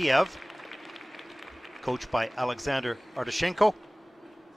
Kiev, coached by Alexander Artashenko,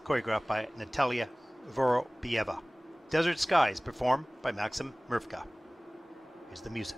choreographed by Natalia Vorobieva. Desert Skies, performed by Maxim Mrvica. Here's the music.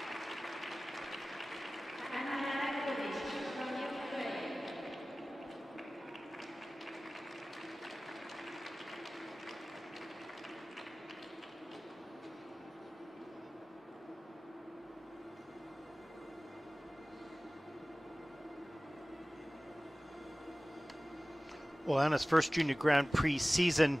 Well, on Anna's first Junior Grand Prix season.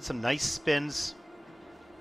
Some nice spins.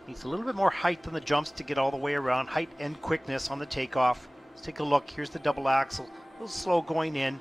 Needs a little bit more height than the jumps to get all the way around. Height and quickness on the takeoff. Let's take a look. Here's the double axel. A little slow going in.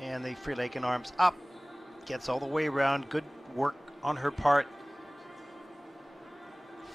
And the free leg and arms up. Gets all the way around. Good work on her part.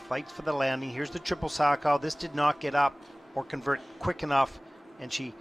Fights for the landing. Here's the triple Salchow. This did not get up or convert quick enough. And she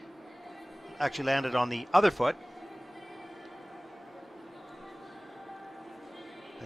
actually landed on the other foot.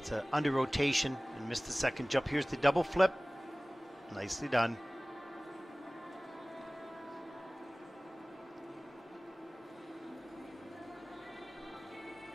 It's an under rotation and missed the second jump. Here's the double flip. Nicely done.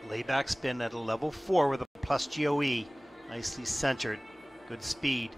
Layback spin at a level four with a plus GOE. Nicely centered. Good speed.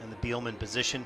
And the Biellmann position.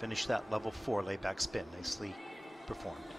Finish that level four layback spin. Nicely performed.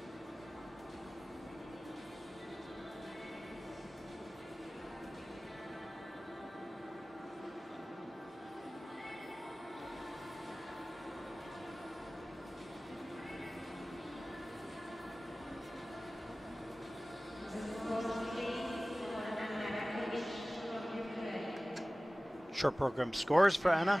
Short program scores for Anna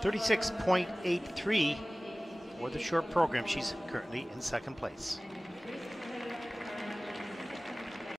36.83 for the short program. She's currently in second place.